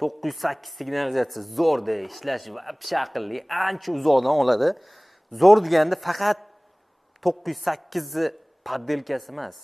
to'qqiz yuz sakkiz signalizatsiya zo'rda ishlash вообще aqlli ancha uzoqdan oladi. Zo'r deganda faqat to'qqiz yuz sakkizni poddelkasi emas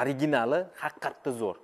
originali haqiqatda zo'r.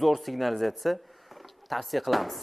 Zo'r signalizatsiya tavsiya qilamiz.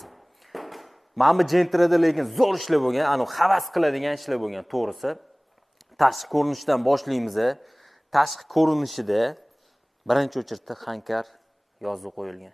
Mana bu jentrada lekin zo'r ishlar bo'lgan anavi havas qiladigan ishlar bo'lgan to'g'risi. Tashqi ko'rinishdan boshlaymiz tashqi ko'rinishida birinchi o'chirda hankar yozuv qo'yilgan.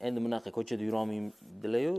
Endi bunaqa ko'chada yurolmaydilaryu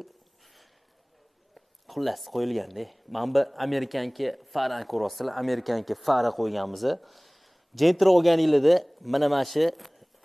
xullas qo'yilganda mana bu amerikanki farani ko'ryapsizlar amerikanki fara qo'yganmiz. Jentr olganinglarda mana mana shu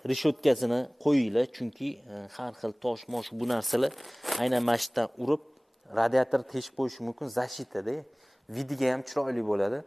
reshetkasini qo'yinglar chunki e, har xil tosh mosh bu narsalar aynan mana shu yerdan urib radiator teshib qo'yishi mumkin zashitada vidiga ham chiroyli bo'ladi.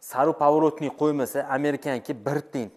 Saru поворотный qo'ymasa amerikanki bir tiyin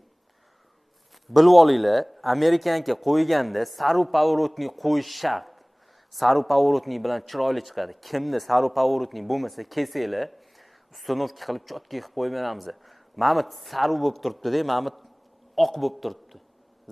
bilib olinglar amerikanka qo'yganda saru поворотный qo'yish shart. Saru поворотный bilan chiroyli chiqadi. Kimda saru поворотный bo'lmasa kelsanglar установка qilib четкий qilib qo'yib beramiz mana bu saru bo'lib turibdida mana bu oq bo'lib turibdi.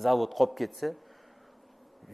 Zavod qolib ketsa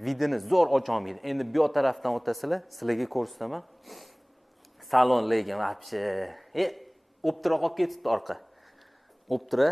vidini zo'r ocholmaydi. Endi bu yoq tarafdan o'tasizlar sizlarga ko'rsataman. Salon lekin вообще e o'ptira qolib ketibdi orqa. O'ptira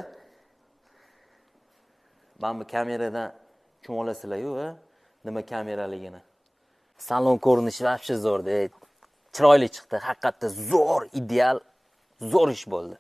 mana bu kameradan ko'rib olasizlaryu nima kameraligini? Salon ko'rinishi вообще zo'rda chiroyli chiqdi. Haqiqatda zo'r ideal zo'r ish bo'ldi.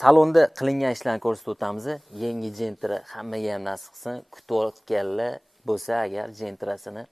Salonda qilingan ishlarni ko'rsatib o'tamiz yangi jentra hammaga ham nasib qilsin. Kutayotganlar bo'lsa agar jentrasini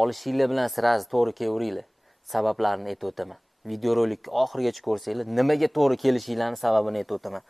olishinglar bilan сразу to'g'ri kelaveringlar. Sabablarini aytib o'taman. Videorolikni oxirigacha ko'rsanglar nimaga to'g'ri kelishinglarni sababini aytib o'taman.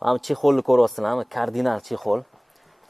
Mana bu chexolni ko'ryapsizlarmi kardinal chexol.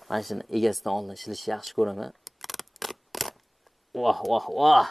Mana shuni egasidan oldin ishilishni yaxshi ko'raman. Voh voh voh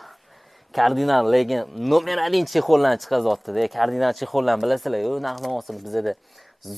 kardinal lekin nomer один chexollarni chiqaryaptida kardinal chexollarni bilasizlarku narx navosini bizada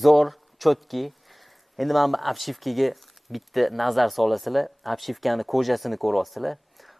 zo'r cho'tki. Endi mana bu обшивкаga bitta nazar solasizlar обшивкani kojasini ko'ryapsizlar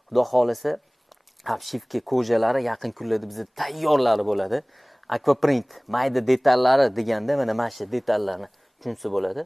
xudo xohlasa обшивка kojalari yaqin kunlarda bizda tayyorlari bo'ladi. Akvaprint mayda detallari deganda mana mana shu detallarni tushunsa bo'ladi.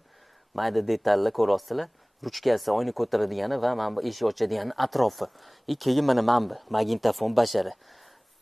Mayda detallar ko'ryapsizlar ruchkasi oyni ko'taradigani va mana bu eshik ochadigani atrofi. И keyin mana mana bu magnitofon bashara.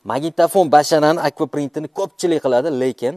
Magnitofon basharani akvaprintini ko'pchilik qiladi lekin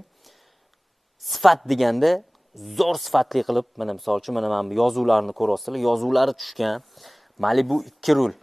sifat deganda zo'r sifatli qilib mana misol uchun mana mana bu yozuvlarni ko'ryapsizlar yozuvlari tushgan malibu ikki rul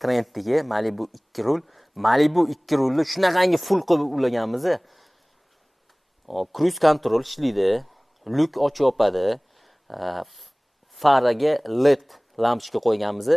trenddagi malibu ikki rul. Malibu ikki rulni shunaqangi ful qilib ulaganmiz kruz kontrol ishlaydi lyuk ochib yopadi. Faraga led lampochka qo'yganmiz.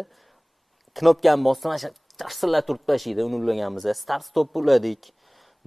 Knopkani bossam mana shu tarsillab tashlaydi uni ulaganmiz. Start stopni uladik.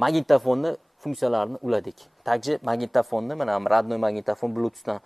Magnitofonni funksiyalarini uladik. Также magnitofonni mana родной magnitofon bluetoothdan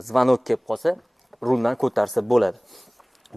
звонок kelib qolsa ruldan ko'tarsa bo'ladi.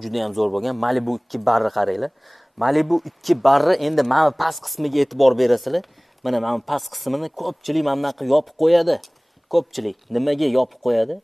Juda yam zo'r bo'lgan. Malibu ikki barri qaranglar. Malibu ikki barri endi mana past qismiga e'tibor berasizlar mana mana past qismini ko'pchilik mana bunaqa yopib qo'yadi. Ko'pchilik nimaga yopib qo'yadi?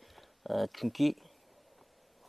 E, chunki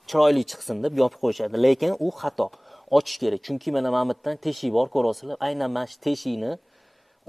chiroyli chiqsin deb yopib qo'yishadi. Lekin u xato ochish kerak. Chunki mana mana bu yerdan teshik bor ko'ryapsizlar aynan mana shu teshikni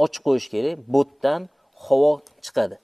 ochib qo'yish kerak. Bo'tdan havo chiqadi.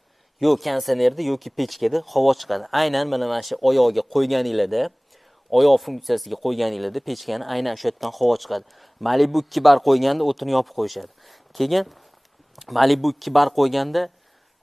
Yo konditsionerda yoki pechkada havo chiqadi. Aynan mana mana shu oyog'iga qo'yganinglarda oyoq funksiyasiga qo'yganinglarda pechkani aynan shu yerdan havo chiqadi. Malibu ikki bar qo'yganda o'tini yopib qo'yishadi. Keyin malibu ikki bar qo'yganda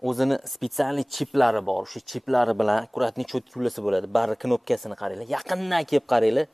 o'zini spetsialniy chiplari bor. O'sha chiplari bilan аккуратный четкий bo'ladi. Bari knopkasini qaranglar. Yaqindan kelib qaranglar.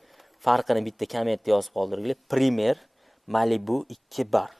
Farqini bitta kommentda yozib qoldiringlar primer malibu ikki bar.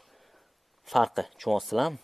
Farqi tushunyapsizlarmi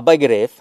abagrev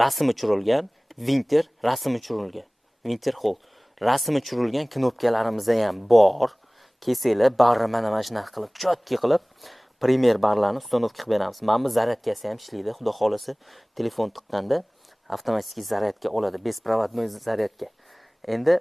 rasmi tushirilgan. Vinter rasmi tushirilgan. Vinter hol rasmi tushirilgan knopkalarimiz ham bor. Kelsanglar barri mana mana shunaqa qilib четкий qilib primer barlarni установка qilib beramiz. Mana bu zaryadkasi ham ishlaydi. Xudo xohlasa telefon tiqqanda avtomatik zaryadka oladi. Беспроводной zaryadka. Endi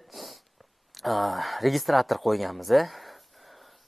registrator qo'yganmiz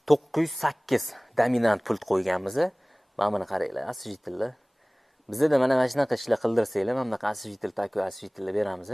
to'qqiz yuz sakkiz dominant pult qo'yganmiz mana buni qaranglar освещительlar bizada mana mana shunaqa ishlar qildirsanglar mana bunaqa освещитель такой освещительlar beramiz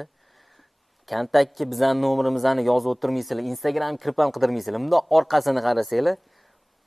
kontaktga bizani nomerimizni yozib o'tirmaysizlar instagram kirib ham qidirmaysizlar. Bundoq orqasini qarasanglar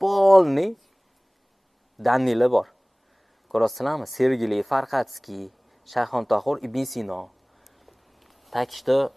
полный данныйlar bor. Ko'rasizlarmi? Sergeli farqatskiy shayxontohur ibn sino. Takishda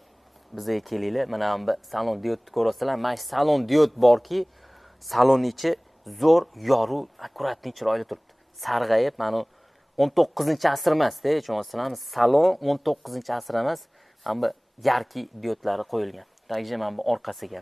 bizga kelinglar. Mana bu salon diodni ko'ryapsizlar mana shu salon diod borki salon ichi zo'r yorug' akkuratni chiroyli turibdi. Sarg'ayib mana o'n to'qqizinchi asr emasda tushunyapsizlarmi? Salon o'n to'qqizinchi asr emas. Mana bu yarki diodlari qo'yilgan. Tagiga mana bu orqasiga.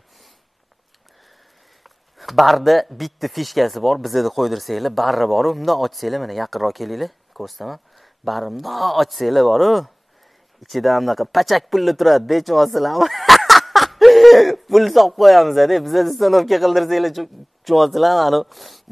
Barda bitta fishkasi bor. Bizada qo'ydirsanglar barri boru. Bundoq ochsanglar mana yaqinroq kelinglar ko'rsataman. Barri bundoq ochsanglar boru. Ichida anaqa pachak pulli turadi hech bo'lmasalarmi pul solib qo'yamizda bizada uстановка qildirsanglar tushunyapsizlarmi ani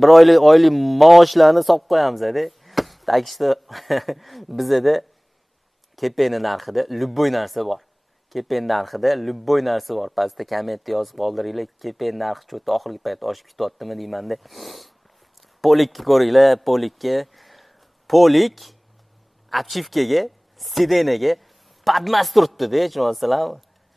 bir oylik oylik maoshlarni solib qo'yamizda так что bizada kepeni narxida любой narsa bor. Kepen narxida любой narsa bor. Pastda kommentda yozib qoldiringlar kepen narxi что oxirgi payt oshib ketyaptimi deymanda. Polikni ko'ringlar polikka. Polik обшивкаga sidenaga подмас turibdida tushunayapsizlarmi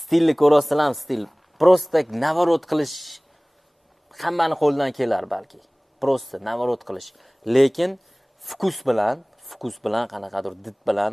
stilni ko'ryapsizlarmi stil? Просто наворот qilish hammani qo'lidan kelar balki. Просто наворот qilish. Lekin fukus bilan fukus bilan qanaqadir did bilan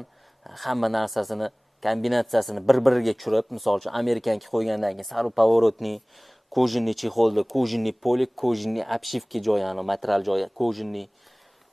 hamma narsasini kombinatsiyasini bir biriga tushirib misol uchun amerikanki qo'ygandan keyin saru поворотный кожаный чехолda кожаный полик кожаный обшивка joyi material joyi кожаный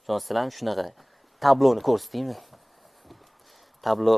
tushunyapsizlarmi shunaqa tabloni ko'rsataymi tablo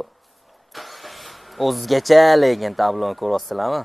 o'zgacha lekin tabloni ko'ryapsizlarmi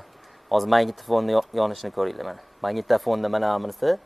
hozir magnitofonni yonishini ko'ringlar mana. Magnitofonda mana bunisi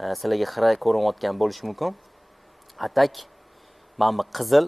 e, sizlarga xira ko'rinayotgan bo'lishi mumkin. Atak mana bu qizil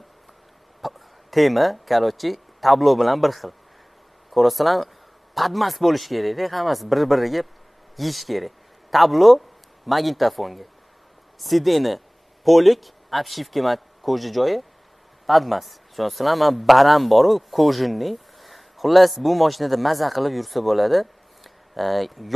tema короче tablo bilan bir xil. Ko'ryapsizlarmi подмас bo'lishi kerakda hammasi bir biriga yeyish kerak. Tablo magnitofonga. Sideni polik обшивка koji joyi подмас tushunyapsizlarmi mana baram boru kojinniy xullas bu mashinada maza qilib yursa bo'ladi.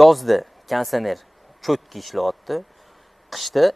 Yozda konsioner cho'tki ishlayapti. Qishda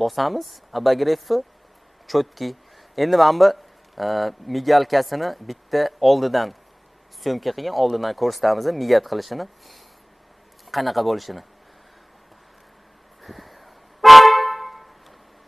bosamiz обогревni cho'tki. Endi mana bu migalkasini bitta oldidan syomka qilgan oldidan ko'rsatamiz migat qilishini. Qanaqa bo'lishini?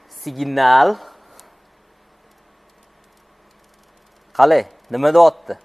Signal. Qalay nima deyapti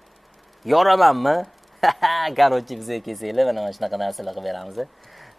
yoramanmi? Короче bizga kelsanglar mana mana shunaqa narsalar qilib beramiz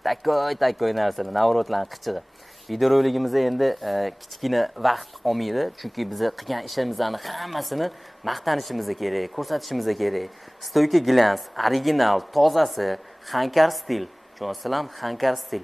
takkoy takkoy narsalar navrotlarni qichig'i. Videorolikimizda endi e, kichkina vaqt olmaydi. Chunki biz qilgan ishimizni hammasini maqtanishimiz kerak ko'rsatishimiz kerak. Stoyka glans original tozasi hankar stil. Tushunyapsizlarmi hankar stil.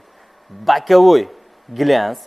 Боковой glans.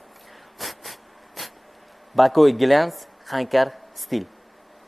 Боковой glans hankar stil.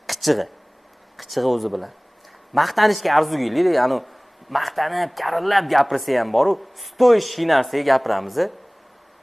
Qichig'i. Qichig'i o'zi bilan. Maqtanishga arzigulik ya'ni maqtanib karillab gapirsa ham boru stoящий narsaga gapiramiz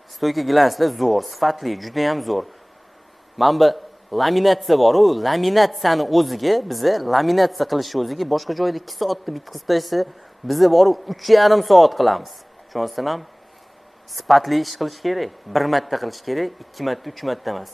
stoyka glanslar zo'r sifatli juda yam zo'r mana bu laminatsiya boru laminatsiyani o'ziga biza laminatsiya qilishni o'ziga boshqa joyda ikki soatda bitkazib tashlasa biza borib uch yarim soat qilamiz tushunyapsizlarmi sifatli ish qilish kerak bir marta qilish kerak ikki marta uch marta emas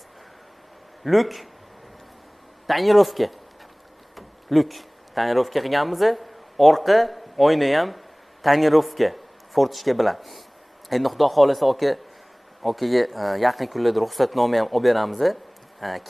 lyuk tonirovka lyuk tonirovka qilganmiz orqa oyna ham tonirovka fortishka bilan endi xudo xohlasa aka okaga e, yaqin kunlarda ruxsatnoma ham olib beramiz e,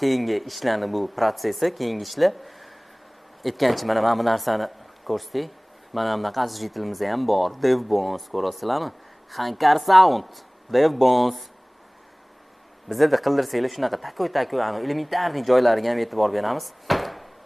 keyingi ishlarni bu protsessi keyingi ishlar aytgancha mana mana bu narsani ko'rsatdik mana bunaqa освещителimiz ham bor. Dev bons ko'ryapsizlarmi hankar sound dev bons bizada qildirsanglar shunaqa takoy takoy elementarniy joylariga ham e'tibor beramiz.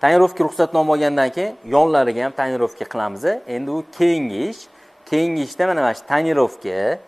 Tonirovka ruxsatnoma olgandan keyin yonlariga ham tonirovka qilamiz endi u keyingi ish. Keyingi ishda mana mana shu tonirovka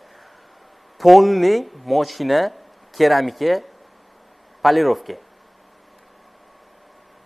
полный moshina keramika polirovka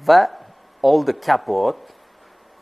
va oldi kapot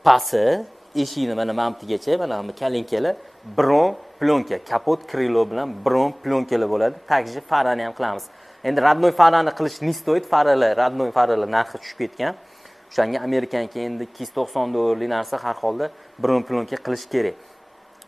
pasi eshikni mana mana butigacha mana bu kalinkalar bron plyonka kapot krilo bilan bron plyonkalar bo'ladi. Также farani ham qilamiz. Endi родной farani qilish не стоит faralar родной faralar narxi tushib ketgan. O'shanga amerikaniki endi ikki yuz to'qson dollarlik narsa har holda bron plyonka qilish kerak.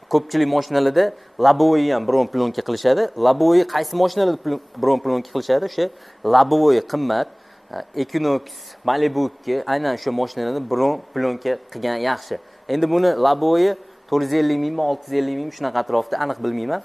Ko'pchilik mashinalarda лобовой ham bron plyonka qilishadi. Лобовой qaysi mashinalarda bron plyonka qilishadi? O'sha лобовой qimmat e, equinox malibu aynan o'sha mashinalarda bron plyonka qilgan yaxshi. Endi buni лобовойi to'rt yuz ellik mingmi olti yuz ellik mingmi shunaqa atrofda aniq bilmayman.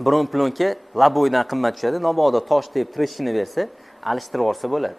Bron plyonka лобовойdan qimmat tushadi. Mabodo tosh tep treshina bersa alishtirib yuborsa bo'ladi.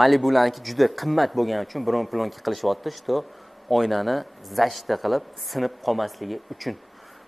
Malibularniki juda qimmat bo'lgani uchun biron plyonka qilishyapti. Что oynani zashta qilib sinib qolmasligi uchun.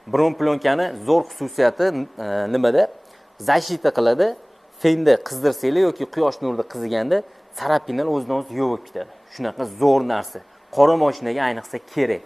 Bron plyonkani zo'r xususiyati e, nimada? Zashita qiladi fenda qizdirsanglar yoki quyosh nurida qiziganda sarapinlar o'zidan o'zi yo'q bo'lib ketadi. Shunaqa zo'r narsa. Qora moshinaga ayniqsa kerak.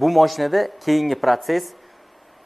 Bu mashinada keyingi protsess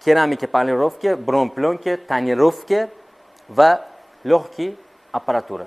keramika polirovka bron plyonka tonirovka va легкий apparatura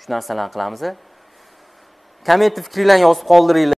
shu narsalarni qilamiz kommentni fikringlarni yozib qoldiringlar.